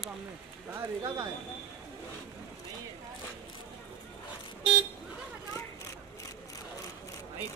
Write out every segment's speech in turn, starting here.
तो सामने। कहाँ रेखा कहाँ है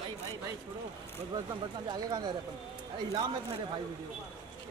भाई भाई भाई छोड़ो। बस बस बस बस आगे कहाँ जा रहे अपन? अरे हिला मत मेरे भाई वीडियो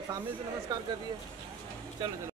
सामने से नमस्कार कर दिए। चलो चलो।